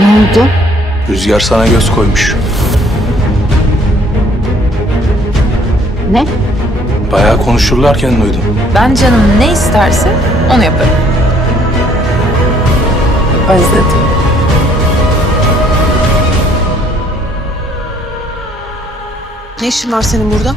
Ne oldu? Rüzgar sana göz koymuş. Ne? Bayağı konuşurlarken duydum. Ben canım ne isterse onu yaparım. Özledim. Ne işin var senin burada?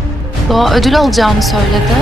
Doğa ödül alacağını söyledi.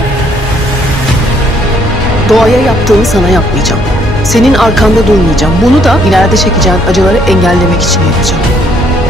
Doğaya yaptığını sana yapmayacağım. Senin arkanda durmayacağım. Bunu da ileride çekeceğin acıları engellemek için yapacağım.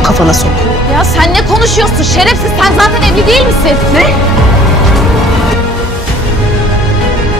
Kafana sok. Ya sen ne konuşuyorsun? Şerefsiz sen zaten evli değil misin? Ne?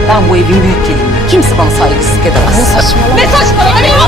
Ben bu evin büyük geliniyim. Kimse bana saygısızlık edemez. Ne saçmalama? Ne saçmalama?